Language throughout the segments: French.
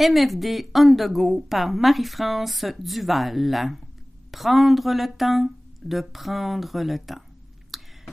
MFD on go par Marie-France Duval. Prendre le temps de prendre le temps.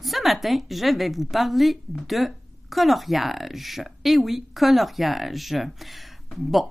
Ce matin, je vais vous parler de coloriage. Et oui, coloriage. Bon,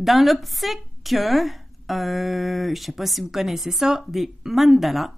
dans l'optique, euh, je sais pas si vous connaissez ça, des mandalas.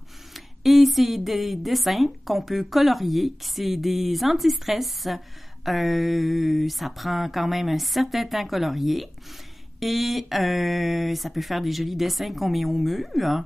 Et c'est des dessins qu'on peut colorier, c'est des anti-stress euh, ça prend quand même un certain temps colorier. Et euh, ça peut faire des jolis dessins qu'on met au mur.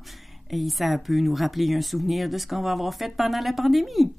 Et ça peut nous rappeler un souvenir de ce qu'on va avoir fait pendant la pandémie.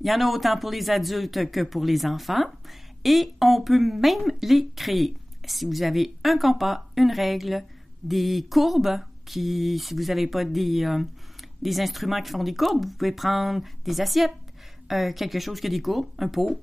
Il y en a autant pour les adultes que pour les enfants. Et on peut même les créer. Si vous avez un compas, une règle, des courbes, qui, si vous n'avez pas euh, des instruments qui font des courbes, vous pouvez prendre des assiettes, euh, quelque chose qui a des courbes, un pot,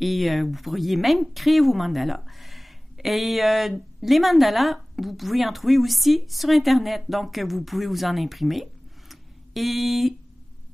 et euh, vous pourriez même créer vos mandalas. Et euh, les mandalas, vous pouvez en trouver aussi sur Internet, donc vous pouvez vous en imprimer. Et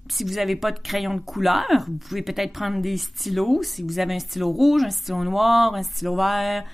si vous n'avez pas de crayon de couleur, vous pouvez peut-être prendre des stylos. Si vous avez un stylo rouge, un stylo noir, un stylo vert,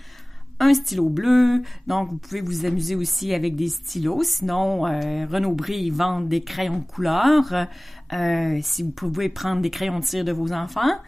un stylo bleu. Donc, vous pouvez vous amuser aussi avec des stylos. Sinon, euh, Renaud Bré vend des crayons de couleur. Euh, si vous pouvez prendre des crayons de cire de vos enfants,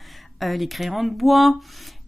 euh, les crayons de bois.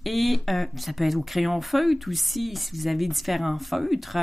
Et ça peut être au crayon feutre aussi, si vous avez différents feutres.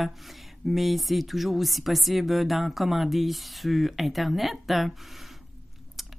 Mais c'est toujours aussi possible d'en commander sur Internet.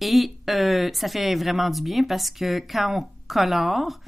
Et ça fait vraiment du bien parce que quand on colore,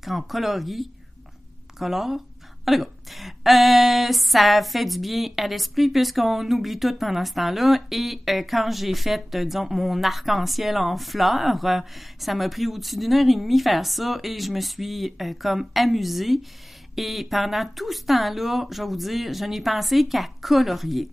quand on colorie, colore. Euh, ça fait du bien à l'esprit puisqu'on oublie tout pendant ce temps-là. Et euh, quand j'ai fait, euh, disons, mon arc-en-ciel en fleurs, ça m'a pris au-dessus d'une heure et demie faire ça et je me suis comme amusée. Et pendant tout ce temps-là, je vais vous dire, je n'ai pensé qu'à colorier.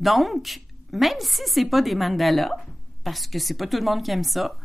Donc, même si c'est pas des mandalas, parce que c'est pas tout le monde qui aime ça,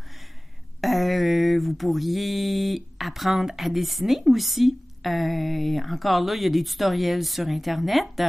vous pourriez apprendre à dessiner aussi. Euh, encore là, il y a des tutoriels sur Internet.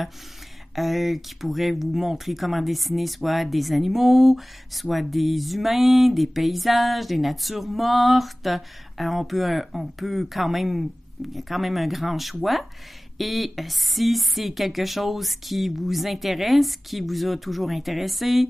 Euh, qui pourraient vous montrer comment dessiner soit des animaux, soit des humains, des paysages, des natures mortes. Euh, on peut, on peut quand même, il y a quand même un grand choix. Et si c'est quelque chose qui vous intéresse, qui vous a toujours intéressé,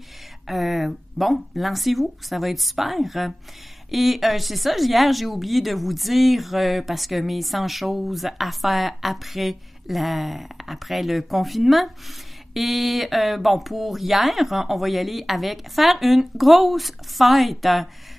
bon, lancez-vous, ça va être super. Et euh, c'est ça, hier, j'ai oublié de vous dire, euh, parce que mes 100 choses à faire après, la, après le confinement. Et euh, bon, pour hier, on va y aller avec faire une grosse fête.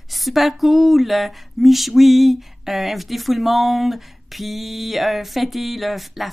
Super cool, michoui, inviter tout le monde, puis fêter le, la,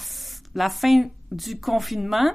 la fin du confinement.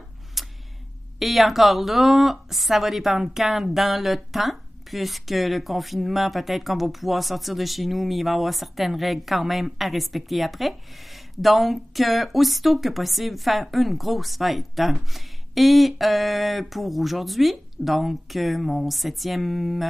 Et encore là, ça va dépendre quand dans le temps puisque le confinement, peut-être qu'on va pouvoir sortir de chez nous, mais il va y avoir certaines règles quand même à respecter après. Donc, euh, aussitôt que possible, faire une grosse fête. Et euh, pour aujourd'hui, donc euh, mon septième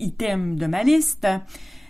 item de ma liste,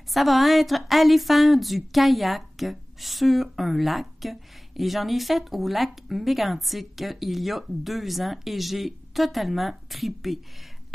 ça va être aller faire du kayak sur un lac. Et j'en ai fait au lac Mégantic il y a deux ans et j'ai totalement tripé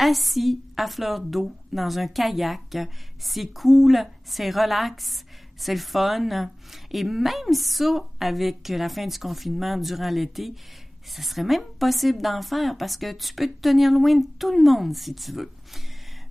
assis à fleur d'eau dans un kayak. C'est cool, c'est relax, c'est le fun. Et même ça, avec la fin du confinement durant l'été, ça serait même possible d'en faire parce que tu peux te tenir loin de tout le monde si tu veux.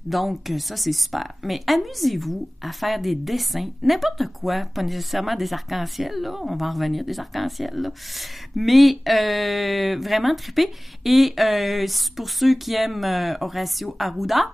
Donc, ça, c'est super. Mais amusez-vous à faire des dessins, n'importe quoi, pas nécessairement des arcs-en-ciel, là, on va en revenir des arcs-en-ciel, là. Mais euh, vraiment triper. Et euh, pour ceux qui aiment euh, Horacio Arruda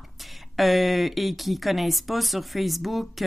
et qui connaissent pas sur Facebook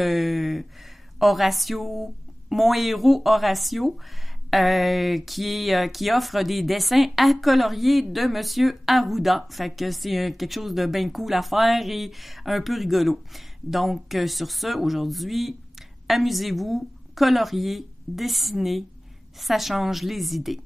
Horacio, mon héros Horacio, euh, qui, euh, qui offre des dessins à colorier de Monsieur Arruda. Fait que c'est euh, quelque chose de bien cool à faire et un peu rigolo. Donc, sur ce, aujourd'hui, amusez-vous, coloriez, dessinez, ça change les idées.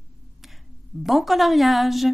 Bon coloriage!